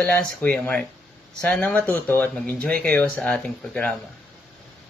pala si Kuya Mark. Sana matuto at mag-enjoy kayo sa ating programa.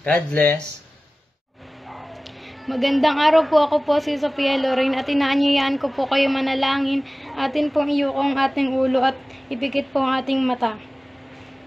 God bless! Magandang araw po ako po si Sofia Lorraine at inaanyayaan ko po kayo manalangin atin pong iyukong ating ulo at ipikit po ang ating mata.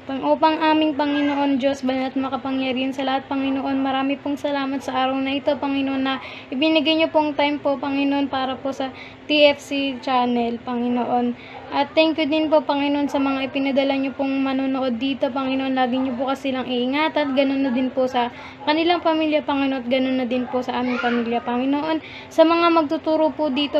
Pang-upang aming Panginoon Diyos, banal at makapangyarihan sa lahat, Panginoon, marami pong salamat sa araw na ito, Panginoon, na ibinigay niyo pong time po, Panginoon, para po sa TFC channel, Panginoon. At thank you din po, Panginoon, sa mga ipinadala niyo pong manonood dito, Panginoon. Lagi niyo po kasi lang iingat at ganun na din po sa kanilang pamilya, Panginoon, at ganun na din po sa aming pamilya, Panginoon. Sa mga magtuturo po dito,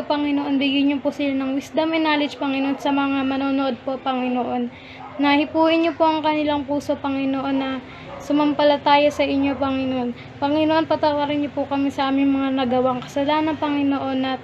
Panginoon, bigyan niyo po sila ng wisdom and knowledge, Panginoon, sa mga manonood po, Panginoon. Nahipuin niyo po ang kanilang puso, Panginoon, na sumampalataya sa inyo, Panginoon. Panginoon, patawarin niyo po kami sa aming mga nagawang kasalanan, Panginoon, at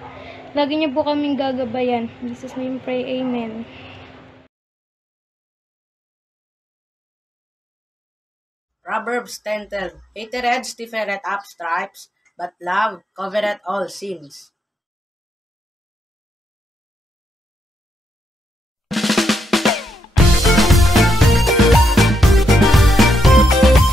lagi niyo po kaming gagabayan. In Jesus' name pray, Amen. Proverbs 10.12 Hatred stiffereth up stripes, but love covereth all sins.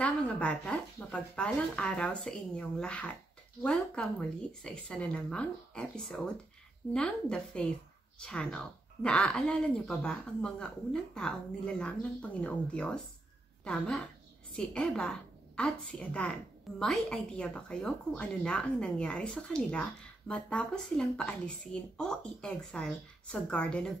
Kamusta mga bata? Mapagpalang araw sa inyong lahat. Welcome muli sa isa na namang episode ng The Faith Channel. Naaalala niyo pa ba ang mga unang taong nilalang ng Panginoong Diyos? Tama, si Eva at si Adan. May idea ba kayo kung ano na ang nangyari sa kanila matapos silang paalisin o i-exile sa Garden of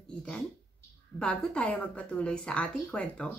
Eden? Bago tayo magpatuloy sa ating kwento,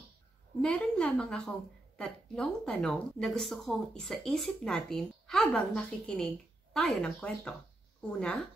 meron lamang akong tatlong tanong na gusto kong isaisip natin habang nakikinig tayo ng kwento. Una,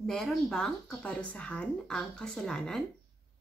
meron bang kaparusahan ang kasalanan?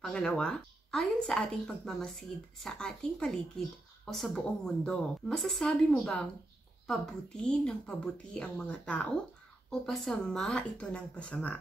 Pangalawa, ayon sa ating pagmamasid sa ating paligid o sa buong mundo, masasabi mo bang pabuti ng pabuti ang mga tao o pasama ito ng pasama?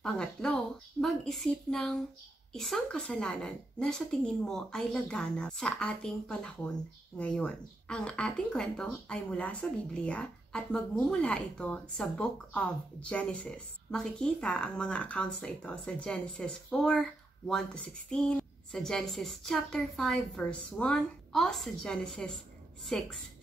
Pangatlo, mag-isip ng isang kasalanan na sa tingin mo ay laganap sa ating panahon ngayon. Ang ating kwento ay mula sa Biblia at magmumula ito sa Book of Genesis. Makikita ang mga accounts na ito sa Genesis 4, 1 to 16, sa Genesis chapter 5 verse 1 o sa Genesis 6,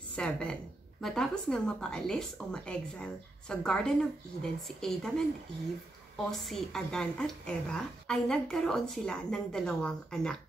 7. Matapos ngang mapaalis o ma-exile sa Garden of Eden si Adam and Eve o si Adan at Eva, ay nagkaroon sila ng dalawang anak.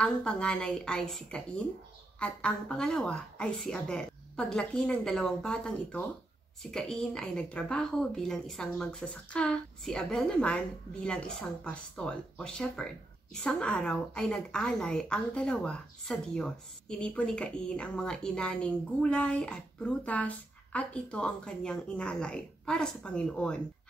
Ang panganay ay si Cain at ang pangalawa ay si Abel. Paglaki ng dalawang batang ito, Si Cain ay nagtrabaho bilang isang magsasaka, si Abel naman bilang isang pastol o shepherd. Isang araw ay nag-alay ang dalawa sa Diyos. Inipon ni Cain ang mga inaning gulay at prutas at ito ang kanyang inalay para sa Panginoon.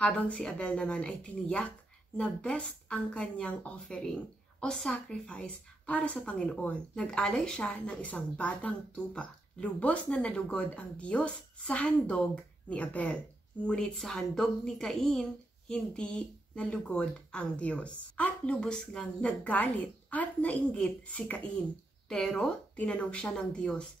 Habang si Abel naman ay tiniyak na best ang kanyang offering o sacrifice para sa Panginoon. Nag-alay siya ng isang batang tupa. Lubos na nalugod ang Diyos sa handog ni Abel. Ngunit sa handog ni Cain, hindi nalugod ang Diyos. At lubos ngang naggalit at nainggit si Cain. Pero tinanong siya ng Diyos,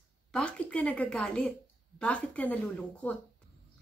Bakit ka nagagalit? Bakit ka nalulungkot?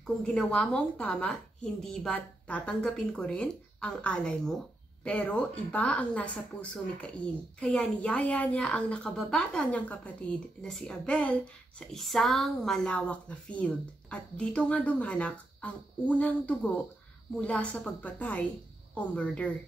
Kung ginawa mo ang tama, hindi ba tatanggapin ko rin ang alay mo? Pero iba ang nasa puso ni Cain. Kaya niyaya niya ang nakababata niyang kapatid na si Abel sa isang malawak na field. At dito nga dumanak ang unang dugo mula sa pagpatay o murder.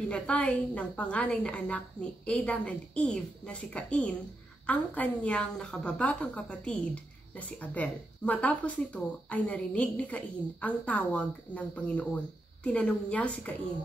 Pinatay ng panganay na anak ni Adam and Eve na si Cain ang kanyang nakababatang kapatid na si Abel. Matapos nito ay narinig ni Cain ang tawag ng Panginoon. Tinanong niya si Cain,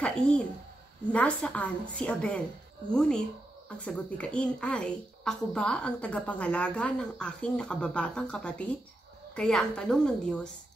Cain, nasaan si Abel? Ngunit ang sagot ni Cain ay, Ako ba ang tagapangalaga ng aking nakababatang kapatid? Kaya ang tanong ng Diyos,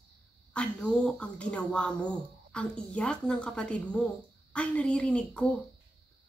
Ano ang ginawa mo? Ang iyak ng kapatid mo ay naririnig ko.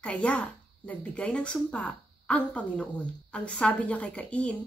Kaya nagbigay ng sumpa ang Panginoon. Ang sabi niya kay Cain,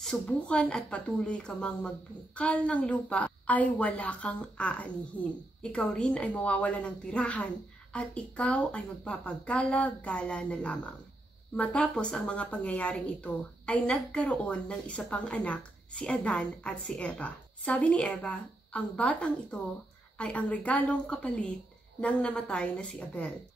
Subukan at patuloy ka mang magbungkal ng lupa ay wala kang aanihin. Ikaw rin ay mawawala ng tirahan at ikaw ay magpapagala-gala na lamang. Matapos ang mga pangyayaring ito, ay nagkaroon ng isa pang anak, si Adan at si Eva. Sabi ni Eva, ang batang ito ay ang regalong kapalit ng namatay na si Abel.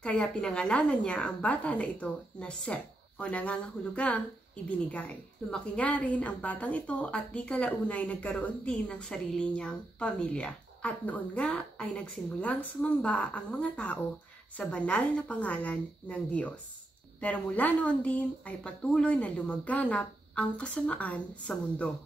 Kaya pinangalanan niya ang bata na ito na Seth o nangangahulugang ibinigay. Lumaki nga rin ang batang ito at di kalaunay nagkaroon din ng sarili niyang pamilya. At noon nga ay nagsimulang sumamba ang mga tao sa banal na pangalan ng Diyos. Pero mula noon din ay patuloy na lumaganap ang kasamaan sa mundo.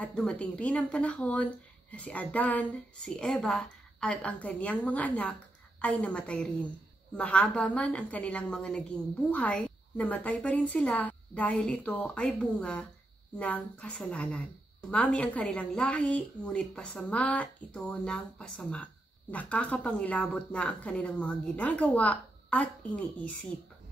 At dumating rin ang panahon na si Adan, si Eva at ang kaniyang mga anak ay namatay rin. Mahaba man ang kanilang mga naging buhay, namatay pa rin sila dahil ito ay bunga ng kasalanan. Umami ang kanilang lahi, ngunit pasama ito ng pasama. Nakakapangilabot na ang kanilang mga ginagawa at iniisip.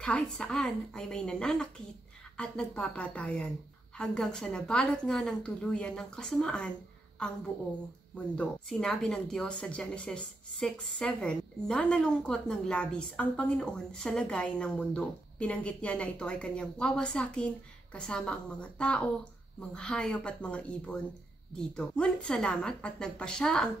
Kahit saan ay may nananakit at nagpapatayan hanggang sa nabalot nga ng tuluyan ng kasamaan ang buong mundo. Sinabi ng Diyos sa Genesis 6.7 na nalungkot ng labis ang Panginoon sa lagay ng mundo. Pinanggit niya na ito ay kanyang wawasakin kasama ang mga tao, mga hayop at mga ibon dito. Ngunit salamat at nagpasya ang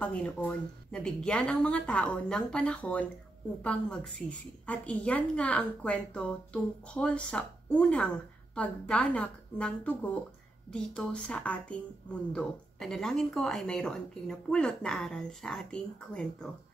Panginoon na bigyan ang mga tao ng panahon upang magsisi. At iyan nga ang kwento tungkol sa unang pagdanak ng tugo dito sa ating mundo. Panalangin ko ay mayroon kayong napulot na aral sa ating kwento.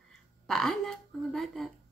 Paalam, mga bata!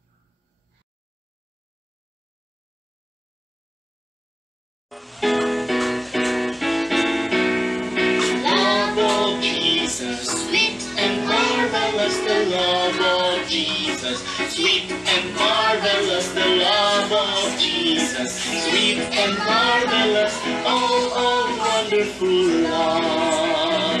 Love of Jesus, sweet and marvelous, the love of Jesus, sweet and marvelous, the love of Jesus, sweet and marvelous, oh, oh, wonderful love,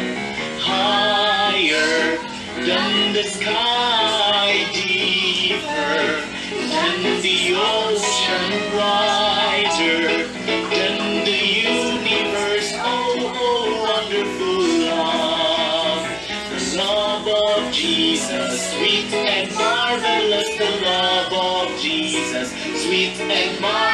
higher than the sky, deeper than the ocean,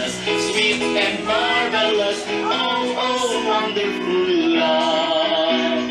Jesus, sweet and marvelous, oh, oh, wonderful love,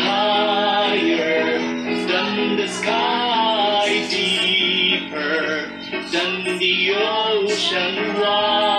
higher than the sky, deeper than the ocean wide.